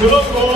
背番号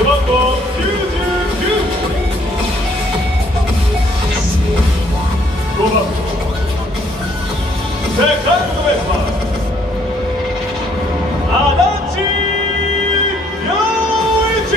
背番号99 5番セカンドベースは足立陽一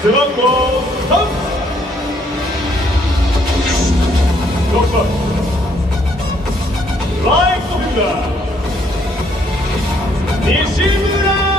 背番号3 6番ライトフィーダー西村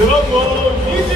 背番号25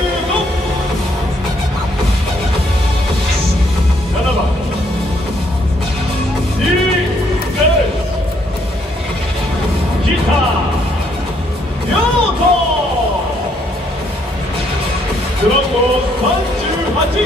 7番 DS 北亮斗背番号38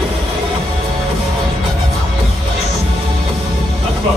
8番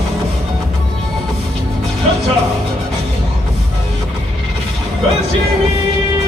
キャッチャー伏見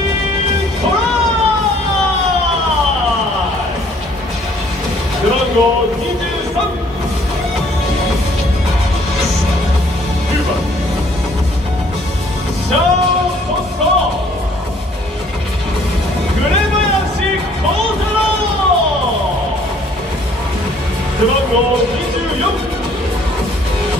背番号24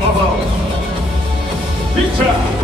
バファローピッチャー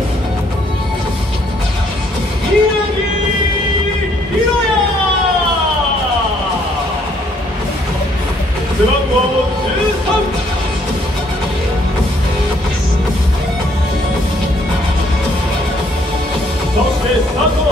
スタート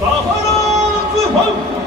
バファローズファン。